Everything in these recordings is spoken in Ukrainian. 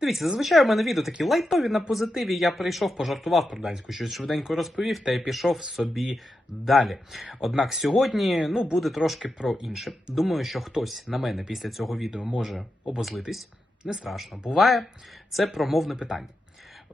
Дивіться, зазвичай у мене відео такі лайтові на позитиві. Я прийшов, пожартував про данську, щось швиденько розповів та й пішов собі далі. Однак сьогодні ну буде трошки про інше. Думаю, що хтось на мене після цього відео може обозлитись. Не страшно, буває. Це про мовне питання.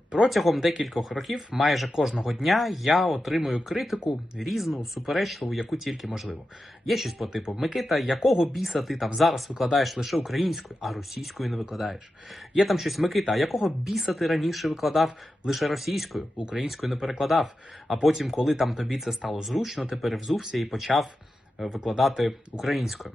Протягом декількох років, майже кожного дня, я отримую критику різну, суперечливу, яку тільки можливо. Є щось по типу Микита, якого біса ти там зараз викладаєш лише українською, а російською не викладаєш. Є там щось Микита, якого біса ти раніше викладав лише російською, українською не перекладав. А потім, коли там тобі це стало зручно, ти перевзувся і почав е, викладати українською.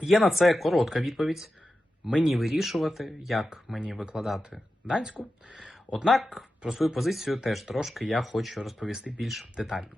Є на це коротка відповідь. Мені вирішувати, як мені викладати данську. Однак про свою позицію теж трошки я хочу розповісти більш детально.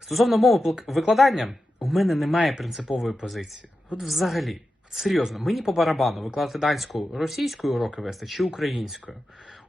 Стосовно мови викладання, у мене немає принципової позиції. От взагалі, серйозно, мені по барабану викладати данську російською уроки вести чи українською.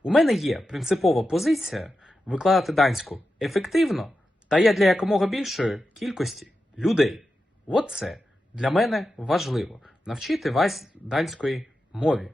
У мене є принципова позиція викладати данську ефективно, та я для якомога більшої кількості людей. От це для мене важливо навчити вас данської мові.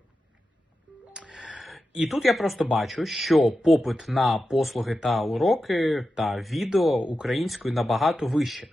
І тут я просто бачу, що попит на послуги та уроки та відео українською набагато вище.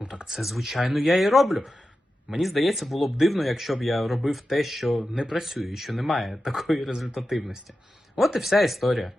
Ну так це, звичайно, я і роблю. Мені здається, було б дивно, якщо б я робив те, що не працює, що немає такої результативності. От і вся історія.